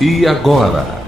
E agora?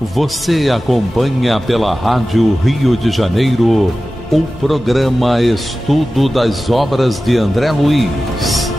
Você acompanha pela Rádio Rio de Janeiro o programa Estudo das Obras de André Luiz.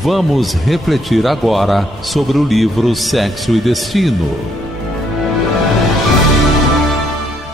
Vamos refletir agora sobre o livro Sexo e Destino.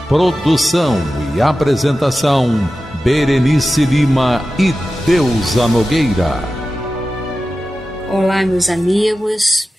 Produção e apresentação Berenice Lima e Deusa Nogueira. Olá, meus amigos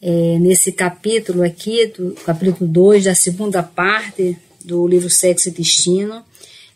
é, nesse capítulo aqui, do capítulo 2, da segunda parte do livro Sexo e Destino,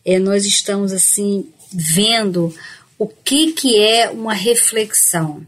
é, nós estamos assim vendo o que, que é uma reflexão,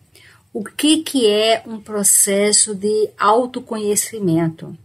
o que, que é um processo de autoconhecimento,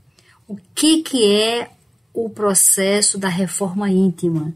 o que, que é o processo da reforma íntima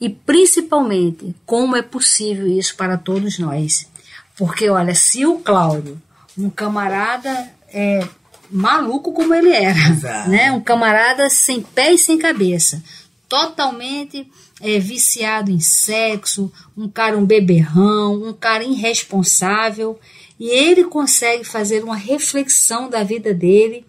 e principalmente como é possível isso para todos nós. Porque olha, se o Cláudio um camarada é, maluco como ele era, Exato. né? Um camarada sem pé e sem cabeça, totalmente é, viciado em sexo, um cara um beberrão, um cara irresponsável, e ele consegue fazer uma reflexão da vida dele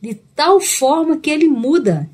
de tal forma que ele muda.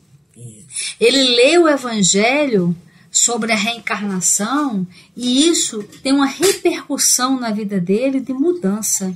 Ele lê o evangelho sobre a reencarnação e isso tem uma repercussão na vida dele de mudança.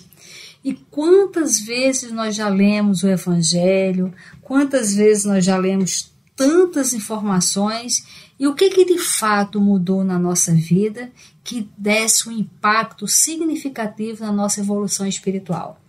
E quantas vezes nós já lemos o Evangelho, quantas vezes nós já lemos tantas informações e o que, que de fato mudou na nossa vida que desse um impacto significativo na nossa evolução espiritual.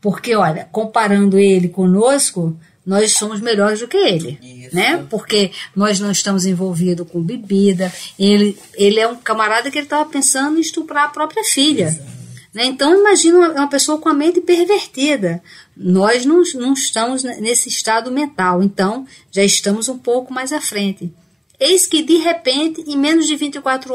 Porque, olha, comparando ele conosco, nós somos melhores do que ele, Isso. né? Porque nós não estamos envolvidos com bebida. Ele, ele é um camarada que ele estava pensando em estuprar a própria filha. Exato. Né? Então, imagina uma, pessoa com a mente pervertida. Nós não, não estamos nesse estado mental, então já estamos um pouco mais à frente. Eis que, de repente, em menos de 24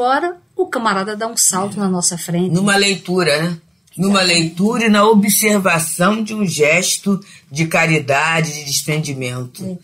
horas, o camarada dá um salto é. na nossa frente. Numa leitura, né? Numa leitura e na observação de um gesto de caridade, de desprendimento. É.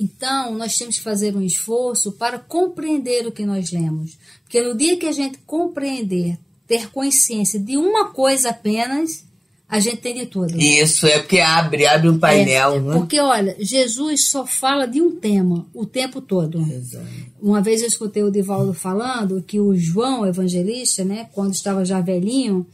Então, nós temos que fazer um esforço para compreender o que nós lemos. Porque no dia que a gente compreender ter consciência de uma coisa apenas, a gente tem de tudo. Isso, é porque abre, abre um painel. É, né? Porque, olha, Jesus só fala de um tema o tempo todo. Exato. Uma vez eu escutei o Divaldo falando que o João, evangelista, né, quando estava já velhinho,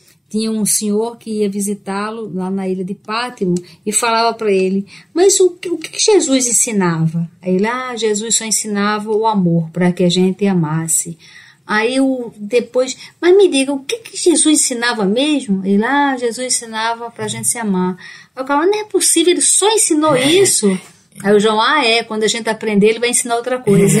tinha um senhor que ia visitá-lo lá na ilha de Pátimo e falava para ele: Mas o, o que Jesus ensinava? Aí lá, ah, Jesus só ensinava o amor para que a gente amasse. Aí eu depois, mas me diga, o que, que Jesus ensinava mesmo? E lá, ah, Jesus ensinava para a gente se amar. Eu falava, não é possível, ele só ensinou é. isso. Aí o João, ah, é, quando a gente aprender, ele vai ensinar outra coisa.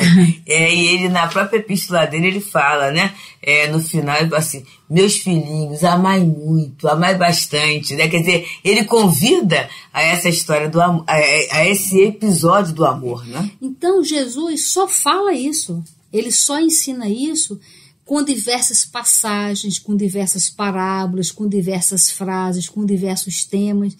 É, e ele, na própria epístola dele, ele fala, né? É, no final, assim, meus filhinhos, amai muito, amai bastante, né? Quer dizer, ele convida a essa história do amor, a, a esse episódio do amor, né? Então, Jesus só fala isso. Ele só ensina isso com diversas passagens, com diversas parábolas, com diversas frases, com diversos temas.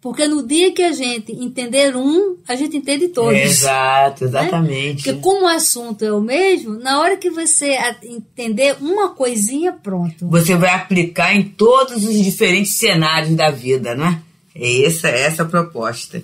Porque no dia que a gente entender um, a gente entende todos. Exato, né? exatamente. Né? Porque como o assunto é o mesmo, na hora que você entender uma coisinha, pronto. Você vai aplicar em todos os diferentes cenários da vida, né? É essa, é essa a proposta.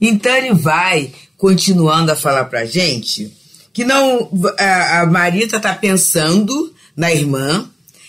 Então ele vai continuando a falar pra gente que não a, a Marita está pensando na irmã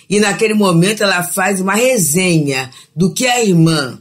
e naquele momento ela faz uma resenha do que a irmã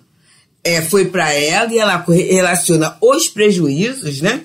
é, foi para ela e ela relaciona os prejuízos, né?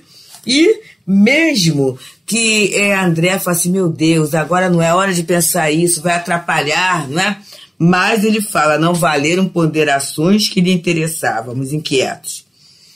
E mesmo que é, André fala assim, meu Deus, agora não é hora de pensar isso, vai atrapalhar, né? Mas ele fala, não valeram ponderações que lhe interessávamos, inquietos.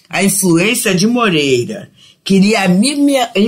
A influência de Moreira que lhe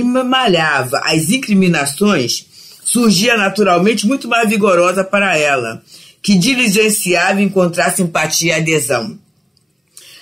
malhava as incriminações, surgia naturalmente muito mais vigorosa para ela, que diligenciava encontrar simpatia e adesão.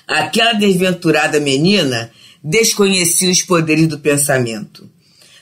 Aquela desventurada menina desconhecia os poderes do pensamento.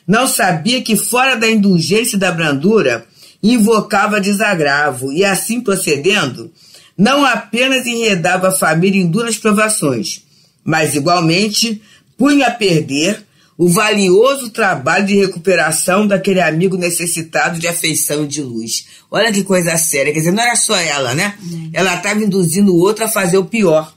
Não sabia que fora da indulgência e da brandura invocava desagravo e assim procedendo, não apenas enredava a família em duras provações, mas igualmente punha a perder o valioso trabalho de recuperação daquele amigo necessitado de afeição e de luz. Olha que coisa séria, quer dizer, não era só ela, né? Ela estava induzindo o outro a fazer o pior.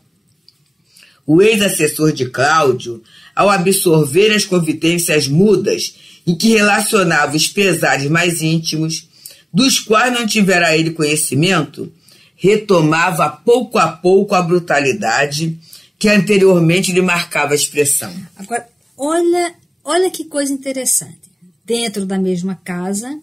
o ex-assessor de Cláudio, ao absorver as confidências mudas em que relacionava os pesares mais íntimos, dos quais não tivera ele conhecimento, retomava pouco a pouco a brutalidade que anteriormente lhe marcava a expressão. Agora, olha, olha que coisa interessante. Dentro da mesma casa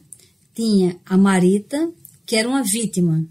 tinha a Marita, que era uma vítima,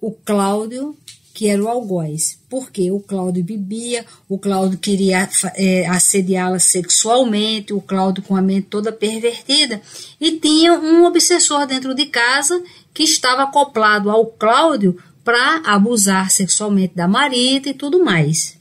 o Cláudio, que era o algoz. Porque o Cláudio bebia, o Cláudio queria é, assediá-la sexualmente, o Cláudio com a mente toda pervertida, e tinha um obsessor dentro de casa que estava acoplado ao Cláudio para abusar sexualmente da Marita e tudo mais.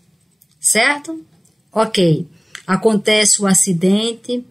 Certo? Ok. Acontece o acidente,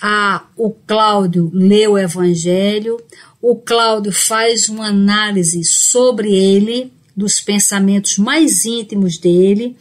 a, o Cláudio lê o Evangelho, o Cláudio faz uma análise sobre ele, dos pensamentos mais íntimos dele,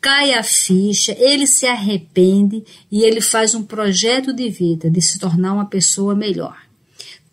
cai a ficha, ele se arrepende e ele faz um projeto de vida de se tornar uma pessoa melhor.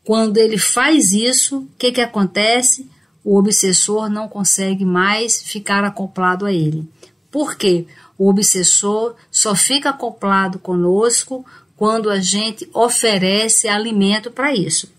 Quando ele faz isso, o que, que acontece? O obsessor não consegue mais ficar acoplado a ele. Por quê? O obsessor só fica acoplado conosco quando a gente oferece alimento para isso.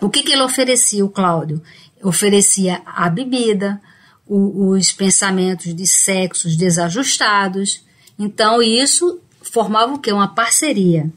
O que, que ele oferecia, o Cláudio? Oferecia a bebida, o, os pensamentos de sexos desajustados. Então, isso formava o quê? Uma parceria.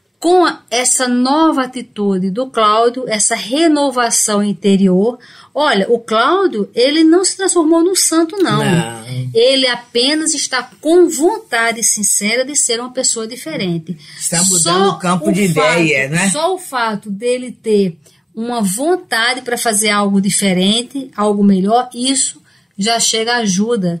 Com essa nova atitude do Cláudio, essa renovação interior, olha, o Cláudio, ele não se transformou num santo, não. não. Ele apenas está com vontade sincera de ser uma pessoa diferente. Está mudando só o campo o de fato, ideia, né? Só o fato dele ter uma vontade para fazer algo diferente, algo melhor, isso já chega ajuda.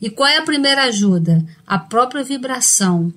E qual é a primeira ajuda? A própria vibração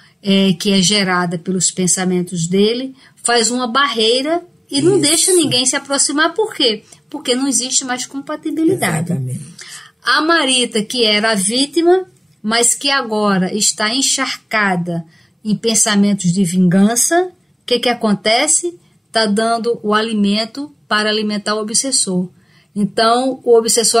é, que é gerada pelos pensamentos dele, faz uma barreira e Isso. não deixa ninguém se aproximar. Por quê? Porque não existe mais compatibilidade. Exatamente. A Marita, que era a vítima, mas que agora está encharcada em pensamentos de vingança, o que, que acontece? Está dando o alimento para alimentar o obsessor. Então, o obsessor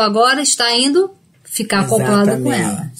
agora está indo ficar acoplado com ela.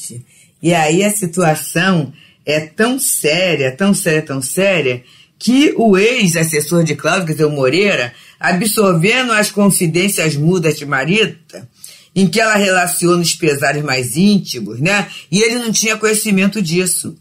E aí a situação é tão séria, tão séria, tão séria, que o ex-assessor de Cláudio, quer dizer, o Moreira, absorvendo as confidências mudas de Marita, em que ela relaciona os pesares mais íntimos, né? E ele não tinha conhecimento disso.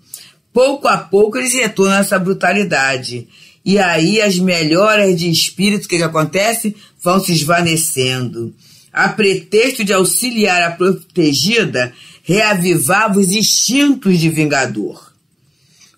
Pouco a pouco eles retornam a essa brutalidade. E aí as melhoras de espírito, que, que acontece? Vão se esvanecendo. A pretexto de auxiliar a protegida, reavivava os instintos de vingador.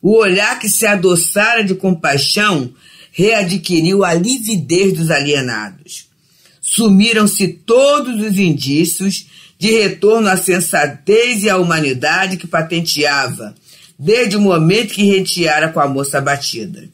O olhar que se adoçara de compaixão readquiriu a lividez dos alienados. Sumiram-se todos os indícios de retorno à sensatez e à humanidade que patenteava, desde o momento que renteara com a moça abatida.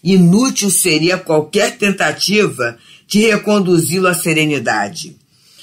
Inútil seria qualquer tentativa de reconduzi-lo à serenidade,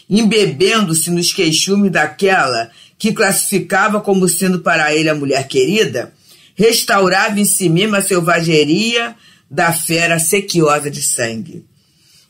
embebendo-se nos queixumes daquela que classificava como sendo para ele a mulher querida, restaurava em si mesma a selvageria da fera sequiosa de sangue.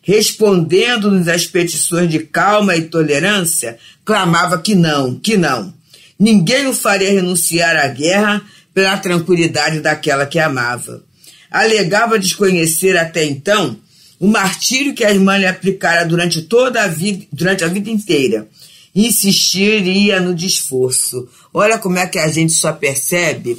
Respondendo-nos às petições de calma e tolerância, clamava que não, que não. Ninguém o faria renunciar à guerra pela tranquilidade daquela que amava. Alegava desconhecer até então o martírio que a irmã lhe aplicara durante toda a vida, durante a vida inteira. Insistiria no desforço. Olha como é que a gente só percebe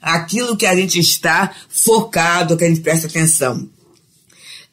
aquilo que a gente está focado, que a gente presta atenção.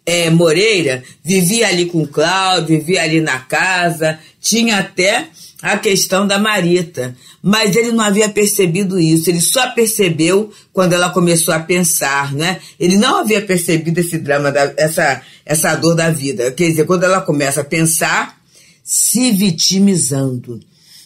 É, Moreira vivia ali com o Cláudio, vivia ali na casa, tinha até a questão da Marita, mas ele não havia percebido isso, ele só percebeu quando ela começou a pensar, né? Ele não havia percebido esse drama, da, essa, essa dor da vida. Quer dizer, quando ela começa a pensar, se vitimizando.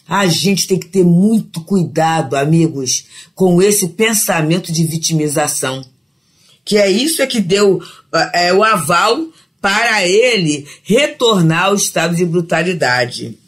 A gente tem que ter muito cuidado, amigos, com esse pensamento de vitimização. Que é isso é que deu é, o aval para ele retornar ao estado de brutalidade.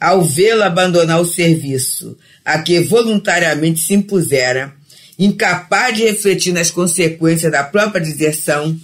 Ao vê-lo abandonar o serviço a que voluntariamente se impusera, incapaz de refletir nas consequências da própria deserção,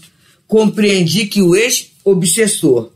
compreendi que o ex-obsessor,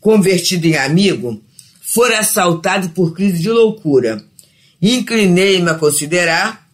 convertido em amigo, fora assaltado por crise de loucura inclinei-me a considerar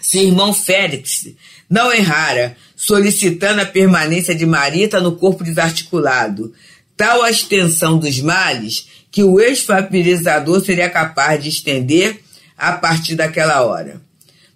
se irmão Félix não errara, solicitando a permanência de Marita no corpo desarticulado, tal a extensão dos males que o ex-papirizador seria capaz de estender a partir daquela hora.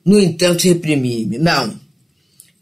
No entanto, reprimi-me. Não.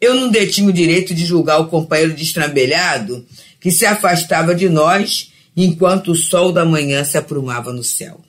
Eu não detinha o direito de julgar o companheiro destrambelhado que se afastava de nós enquanto o sol da manhã se aprumava no céu.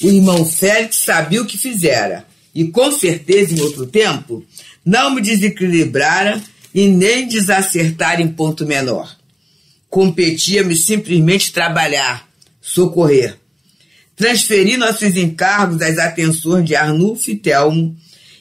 O irmão Félix sabia o que fizera e, com certeza, em outro tempo, não me desequilibrara e nem desacertar em ponto menor. Competia-me simplesmente trabalhar, socorrer. Transferi nossos encargos às atenções de Arnulfo e Telmo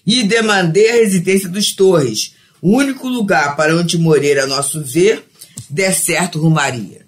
e demandei a residência dos Torres, o único lugar para onde Moreira, nosso ver, der certo rumaria.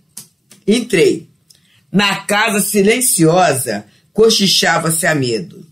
Entrei. Na casa silenciosa, cochichava-se a medo.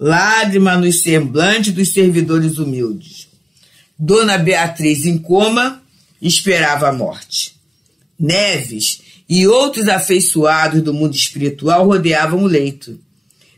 Lágrima nos semblantes dos servidores humildes. Dona Beatriz, em coma, esperava a morte. Neves e outros afeiçoados do mundo espiritual rodeavam o leito.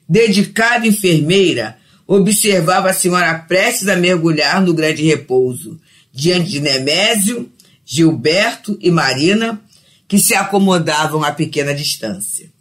Dedicada enfermeira, observava a senhora prestes a mergulhar no grande repouso, diante de Nemésio, Gilberto e Marina, que se acomodavam a pequena distância.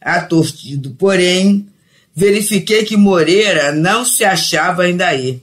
Atortido, porém, verifiquei que Moreira não se achava ainda aí.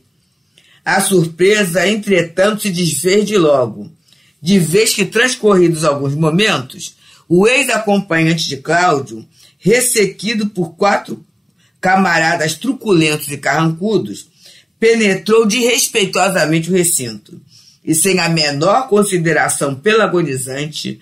A surpresa, entretanto, se desfez de logo, de vez que, transcorridos alguns momentos, o ex-acompanhante de Cláudio, ressequido por quatro camaradas truculentos e carrancudos, penetrou desrespeitosamente o recinto e, sem a menor consideração pelo agonizante,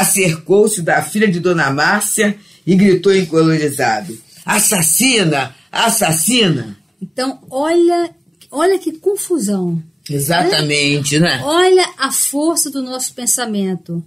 acercou-se da filha de Dona Márcia e gritou encolorizado: Assassina! Assassina! Então, olha, olha que confusão. Exatamente, né? né? Olha a força do nosso pensamento.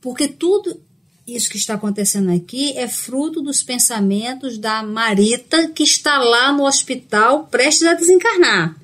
Porque tudo isso que está acontecendo aqui é fruto dos pensamentos da Marita, que está lá no hospital prestes a desencarnar.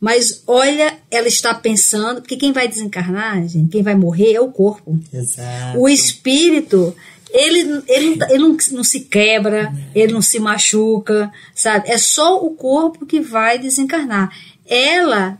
Mas olha, ela está pensando, porque quem vai desencarnar, gente, quem vai morrer é o corpo. Exato. O espírito, ele, ele, ele não, não se quebra, ele não se machuca, sabe? É só o corpo que vai desencarnar. Ela,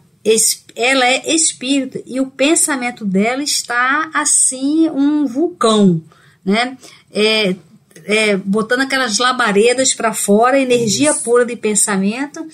ela é espírito e o pensamento dela está assim, um vulcão né? É, é, botando aquelas labaredas para fora, energia isso. pura de pensamento.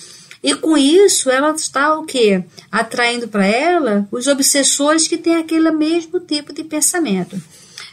E com isso, ela está o quê? Atraindo para ela os obsessores que têm aquele mesmo tipo de pensamento.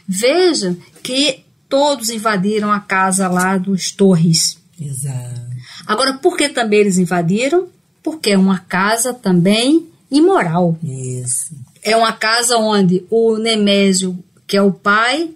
Veja que todos invadiram a casa lá dos Torres. Exato. Agora, por que também eles invadiram? Porque é uma casa também imoral. Isso. É uma casa onde o Nemésio, que é o pai,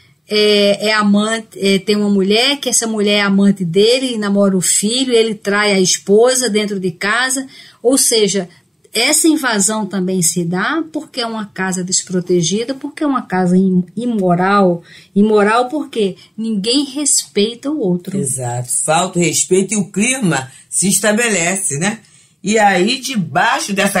é, é amante, é, tem uma mulher, que essa mulher é amante dele, namora o filho, ele trai a esposa dentro de casa, ou seja, essa invasão também se dá porque é uma casa desprotegida, porque é uma casa imoral. Imoral porque ninguém respeita o outro. Exato. Falta respeito e o clima se estabelece, né? E aí, debaixo dessa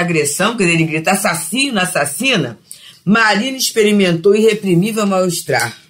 agressão, que ele grita assassino, assassina, Marina experimentou irreprimível mal-estar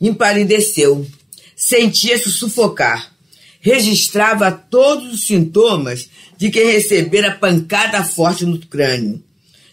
empalideceu, sentia-se sufocar. Registrava todos os sintomas de quem recebera pancada forte no crânio.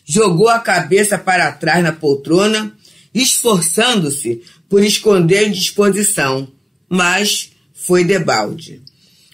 Jogou a cabeça para trás na poltrona, esforçando-se por esconder a indisposição, mas foi debalde.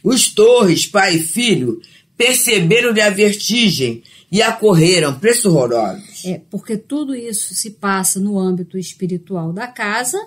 Os Torres, pai e filho, perceberam-lhe a vertigem e acorreram pressurrosos. É, porque tudo isso se passa no âmbito espiritual da casa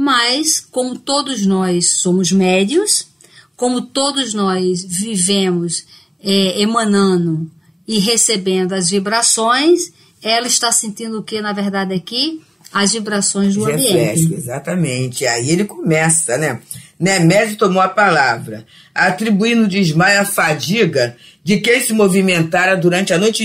mas como todos nós somos médios, como todos nós vivemos é, emanando e recebendo as vibrações, ela está sentindo o que, na verdade, aqui? As vibrações do Reflexo, ambiente. Exatamente. Aí ele começa, né? Nemésio tomou a palavra, atribuindo o desmaio à fadiga de quem se movimentara durante a noite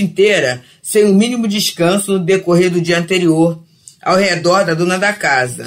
inteira, sem o mínimo descanso no decorrer do dia anterior, ao redor da dona da casa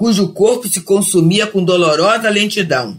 cujo corpo se consumia com dolorosa lentidão.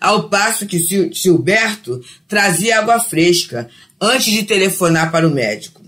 Ao passo que Gilberto trazia água fresca antes de telefonar para o médico.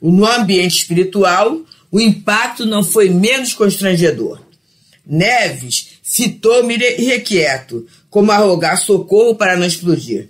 No ambiente espiritual, o impacto não foi menos constrangedor. Neves fitou-me irrequieto, como a rogar socorro para não explodir.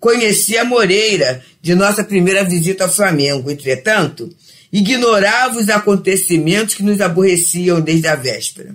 Conheci a Moreira de nossa primeira visita ao Flamengo, entretanto, ignorava os acontecimentos que nos aborreciam desde a véspera.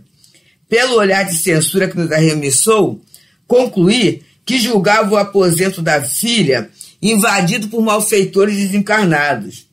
Pelo olhar de censura que nos arremessou, concluí que julgava o aposento da filha invadido por malfeitores desencarnados,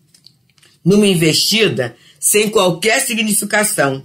numa investida sem qualquer significação,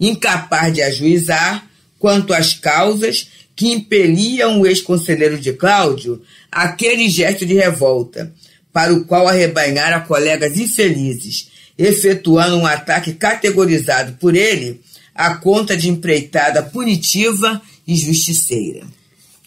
incapaz de ajuizar quanto às causas que impeliam o ex-conselheiro de Cláudio àquele gesto de revolta, para o qual arrebanhara colegas infelizes, efetuando um ataque categorizado por ele à conta de empreitada punitiva e justiceira.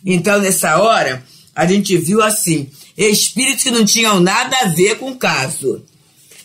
Então, nessa hora, a gente viu assim, espíritos que não tinham nada a ver com o caso,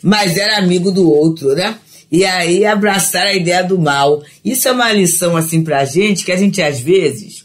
mas era amigo do outro, né? E aí abraçar a ideia do mal. Isso é uma lição assim pra gente que a gente às vezes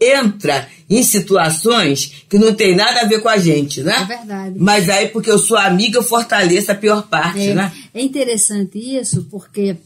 entra em situações que não tem nada a ver com a gente, né? É verdade. Mas aí porque eu sou amiga eu fortaleço a pior parte, é, né? É interessante isso porque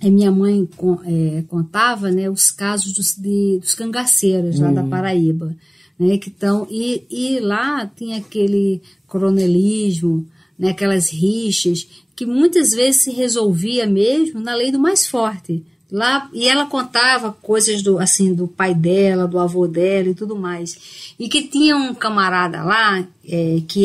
a minha mãe é, contava né, os casos dos, de, dos cangaceiros lá da hum. Paraíba. Né, que tão, e, e lá tinha aquele coronelismo, né, aquelas rixas, que muitas vezes se resolvia mesmo na lei do mais forte. Lá, e ela contava coisas do assim do pai dela, do avô dela e tudo mais. E que tinha um camarada lá é, que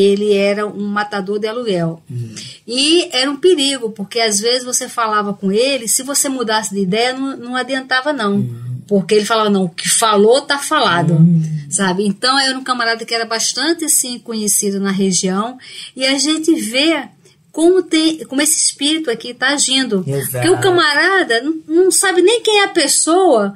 ele era um matador de aluguel. Uhum. E era um perigo, porque às vezes você falava com ele, se você mudasse de ideia, não, não adiantava não. Uhum. Porque ele falava, não, o que falou tá falado, uhum. sabe? Então era um camarada que era bastante assim conhecido na região. E a gente vê como, tem, como esse espírito aqui está agindo. Exato. Porque o camarada não, não, sabe nem quem é a pessoa,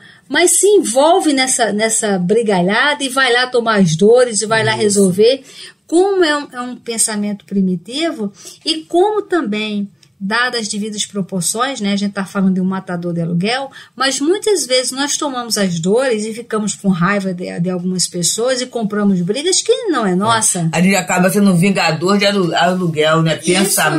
mas se envolve nessa, nessa brigalhada e vai lá tomar as dores e vai Isso. lá resolver. Como é um, é um pensamento primitivo e como também dadas as devidas proporções, né? A gente está falando de um matador de aluguel, mas muitas vezes nós tomamos as dores e ficamos com raiva de, de algumas pessoas e compramos brigas que não é nossa. A gente acaba sendo um vingador de aluguel, né? Pensa Isso.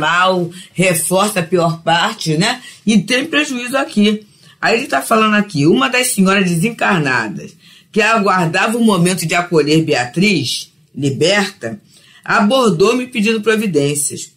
mal, reforça a pior parte, né? E tem prejuízo aqui. Aí ele está falando aqui, uma das senhoras desencarnadas que aguardava o momento de acolher Beatriz, liberta, abordou-me pedindo providências.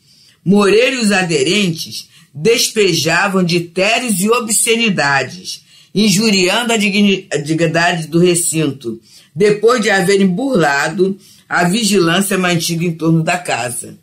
Moreira e os aderentes despejavam ditérios e obscenidades, injuriando a dignidade do recinto, depois de haverem burlado a vigilância mantida em torno da casa.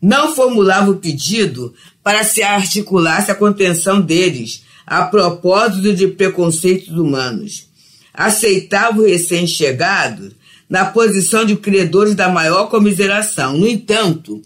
Não formulava o pedido para se articulasse a contenção deles, a propósito de preconceitos humanos. Aceitava o recém-chegado na posição de credores da maior comiseração. No entanto,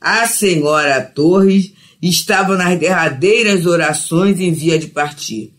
a senhora Torres estava nas derradeiras orações em via de partir.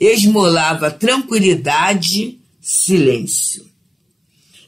Esmolava tranquilidade, silêncio.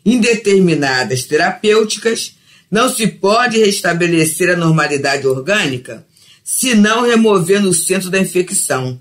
Em determinadas terapêuticas, não se pode restabelecer a normalidade orgânica senão removendo o centro da infecção.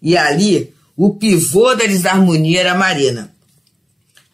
E ali, o pivô da desarmonia era a Marina.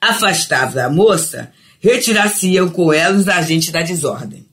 Afastava a moça, retirar-se-iam com ela os agentes da desordem.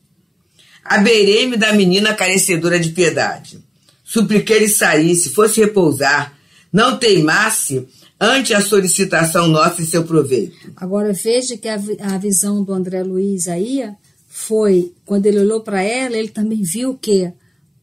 Abeirei-me da menina carecedora de piedade. Supliquei ele saísse, fosse repousar, não teimasse ante a solicitação nossa e seu proveito. Agora veja que a, a visão do André Luiz aí foi, quando ele olhou para ela, ele também viu que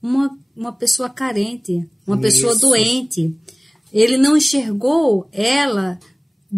uma, uma pessoa carente, uma Isso. pessoa doente. Ele não enxergou ela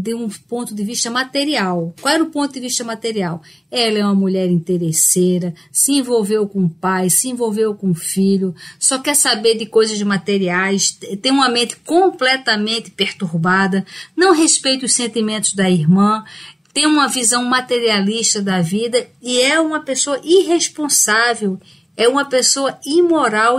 de um ponto de vista material. Qual era o ponto de vista material? Ela é uma mulher interesseira, se envolveu com o pai, se envolveu com o filho, só quer saber de coisas materiais, tem uma mente completamente perturbada, não respeita os sentimentos da irmã, tem uma visão materialista da vida e é uma pessoa irresponsável, é uma pessoa imoral,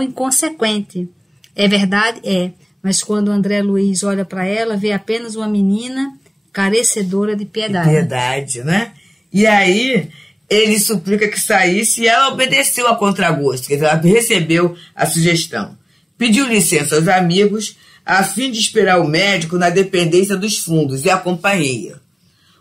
inconsequente. É verdade? É. Mas quando André Luiz olha para ela, vê apenas uma menina carecedora de piedade. De piedade, né? E aí ele suplica que saísse e ela obedeceu a contragosto, quer dizer, ela recebeu a sugestão. Pediu licença aos amigos a fim de esperar o médico na dependência dos fundos e a companhia.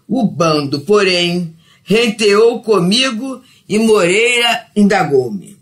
O bando, porém, renteou comigo e Moreira indagou-me.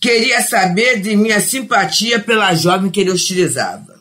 Queria saber de minha simpatia pela jovem que ele hostilizava.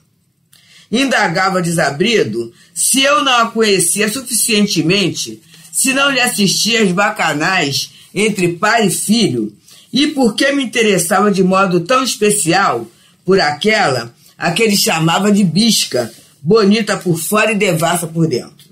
Indagava desabrido se eu não a conhecia suficientemente, se não lhe assistia às bacanais entre pai e filho, e por que me interessava de modo tão especial por aquela a que ele chamava de bisca, bonita por fora e devassa por dentro.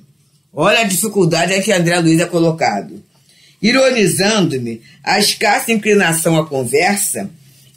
Olha a dificuldade a que André Luiz é colocado. Ironizando-me a escassa inclinação à conversa,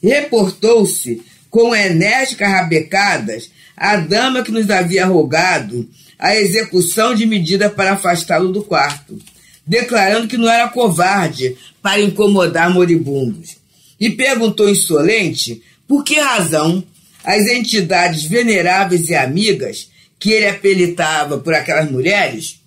reportou-se com enérgicas rabecadas a dama que nos havia rogado a execução de medida para afastá-lo do quarto, declarando que não era covarde para incomodar moribundos. E perguntou insolente por que razão as entidades veneráveis e amigas que ele apelitava por aquelas mulheres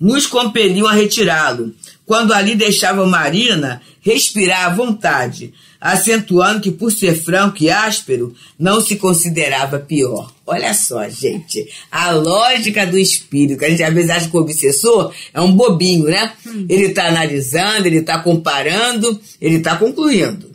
nos compeliam a retirá-lo, quando ali deixava Marina respirar à vontade, acentuando que, por ser franco e áspero, não se considerava pior. Olha só, gente, a lógica do espírito, que a gente às vezes acha que o obsessor é um bobinho, né? Hum. Ele está analisando, ele está comparando, ele está concluindo.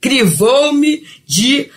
Crivou-me de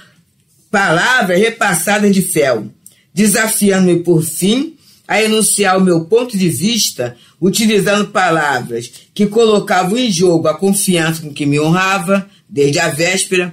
palavras repassadas de fel, desafiando-me por fim a enunciar o meu ponto de vista utilizando palavras que colocavam em jogo a confiança com que me honrava desde a véspera,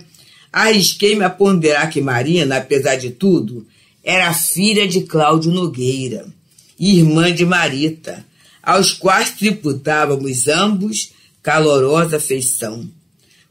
arrisquei-me a ponderar que Marina, apesar de tudo, era filha de Cláudio Nogueira, irmã de Marita, aos quais tributávamos ambos calorosa afeição.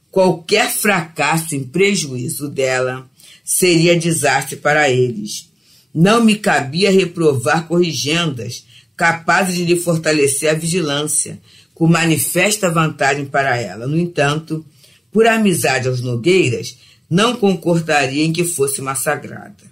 Qualquer fracasso em prejuízo dela seria desastre para eles. Não me cabia reprovar corrigendas capazes de lhe fortalecer a vigilância, com manifesta vantagem para ela. No entanto, por amizade aos Nogueiras, não concordaria em que fosse massacrada.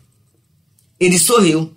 Ele sorriu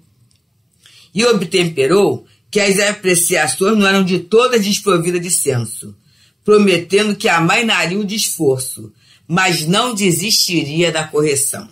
e obtemperou que as apreciações não eram de todas desprovidas de senso, prometendo que amainaria o esforço, mas não desistiria da correção.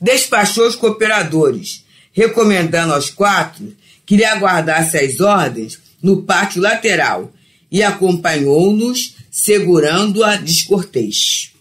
Despachou os cooperadores, recomendando aos quatro que lhe aguardasse as ordens no pátio lateral e acompanhou-nos segurando-a descortês.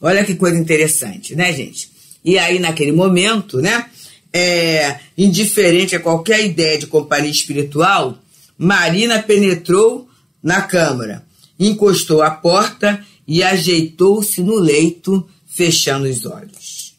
Olha que coisa interessante, né, gente? E aí, naquele momento, né, é, indiferente a qualquer ideia de companhia espiritual, Marina penetrou na câmara, encostou a porta e ajeitou-se no leito, fechando os olhos.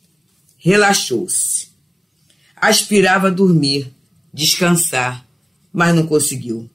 Relaxou-se. Aspirava dormir, descansar, mas não conseguiu.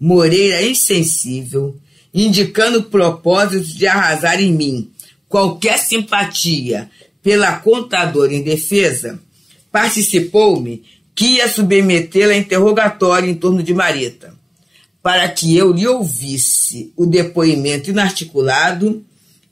Moreira insensível, indicando o propósito de arrasar em mim qualquer simpatia pela contadora em defesa, participou-me que ia submetê-la a interrogatório em torno de Marita, para que eu lhe ouvisse o depoimento inarticulado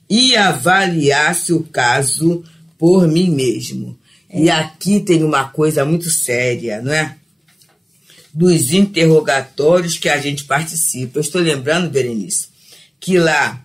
e avaliasse o caso por mim mesmo. É. E aqui tem uma coisa muito séria, não é? Dos interrogatórios que a gente participa. Eu estou lembrando, Berenice, que lá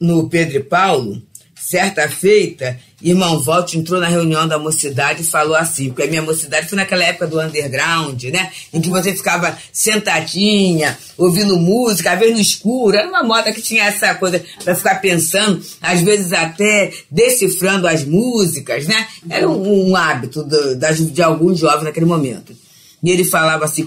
no Pedro e Paulo, certa feita, irmão Volte entrou na reunião da mocidade e falou assim, porque a minha mocidade foi naquela época do underground, né? Em que você ficava sentadinha, ouvindo música, às vezes no escuro, era uma moda que tinha essa coisa para ficar pensando, às vezes até decifrando as músicas, né? Era um, um hábito do, de, de alguns jovens naquele momento. E ele falava assim: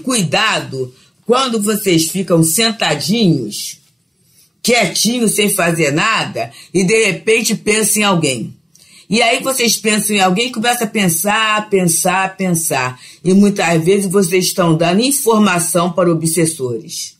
cuidado quando vocês ficam sentadinhos quietinho, sem fazer nada, e de repente pensa em alguém. E aí vocês pensam em alguém e começam a pensar, pensar, pensar. E muitas vezes vocês estão dando informação para obsessores.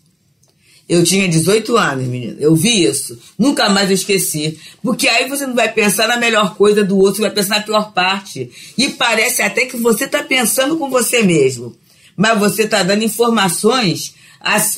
Eu tinha 18 anos, menina. Eu vi isso. Nunca mais eu esqueci. Porque aí você não vai pensar na melhor coisa do outro, você vai pensar na pior parte. E parece até que você está pensando com você mesmo. Mas você está dando informações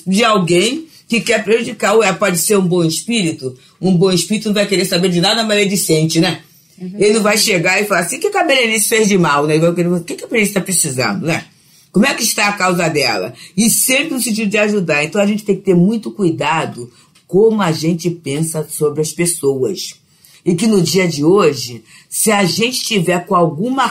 de alguém que quer prejudicar. Ué, pode ser um bom espírito. Um bom espírito não vai querer saber de nada maledicente, né? Uhum. Ele não vai chegar e falar assim: o que a Berenice fez de mal, né? Ele vai querer, o que a Berenice está precisando, né? Como é que está a causa dela? E sempre no sentido de ajudar. Então a gente tem que ter muito cuidado como a gente pensa sobre as pessoas. E que no dia de hoje, se a gente tiver com alguma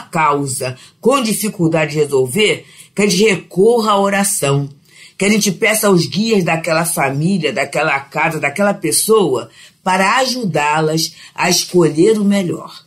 causa com dificuldade de resolver, que a gente recorra à oração que a gente peça aos guias daquela família, daquela casa, daquela pessoa, para ajudá-las a escolher o melhor.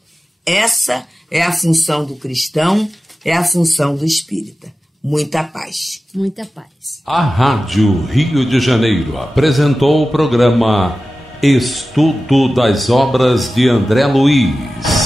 Essa é a função do cristão é a função do espírita. Muita paz. Muita paz. A Rádio Rio de Janeiro apresentou o programa Estudo das Obras de André Luiz.